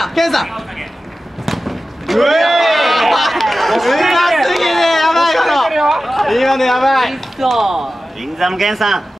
さんケンさん。うえー。うますぎねやばいこの。今のやばい。銀座のンさん。